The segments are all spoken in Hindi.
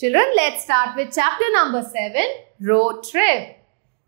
Children, let's start with chapter number 7, road trip.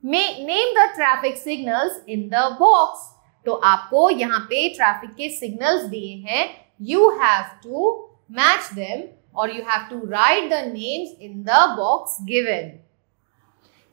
May name the traffic signals in the box. तो आपको यहाँ पे ट्रैफ़िक के सिग्नल्स दिए हैं. You have to match them और you have to write the names in the box given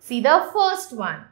see the first one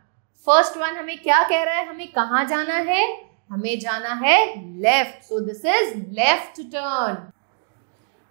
first one हमें क्या कह रहा है? हमें कहा जाना है? हमें जाना है left so this is left turn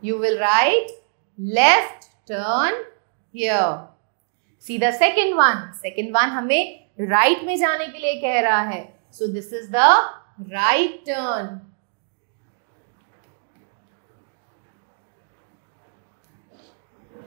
you will write left turn here see the second one second one हमें राइट right में जाने के लिए कह रहा है. So this is the right turn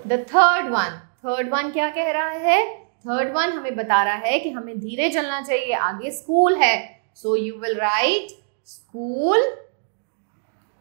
the third one third one क्या कह रहा है? थर्ड वन हमें बता रहा है कि हमें धीरे चलना चाहिए. आगे स्कूल है. So you will write school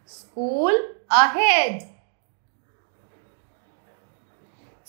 school ahead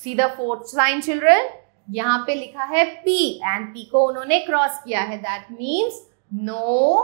see the fourth sign children यहाँ पे लिखा है P एंड P को उन्होंने क्रॉस किया है। That means no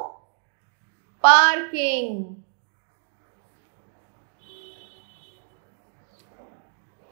parking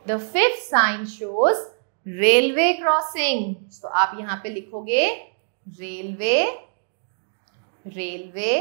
the fifth sign shows railway crossing तो आप यहाँ पे लिखोगे railway railway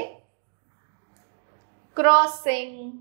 crossing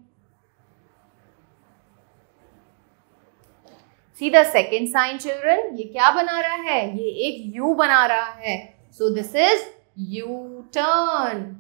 see the second sign children ये क्या बना रहा है? ये एक यू बना रहा है। So this is U turn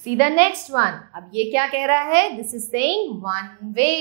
see the next one अब ये क्या कह रहा है? This is saying one way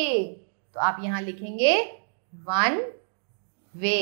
तो आप यहाँ लिखेंगे वन वे